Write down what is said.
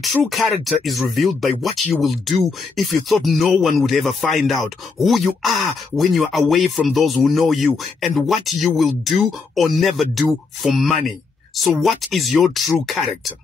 True character is revealed by what you will do if you thought no one would ever find out who you are when you are away from those who know you and what you will do or never do for money. So what is your true character?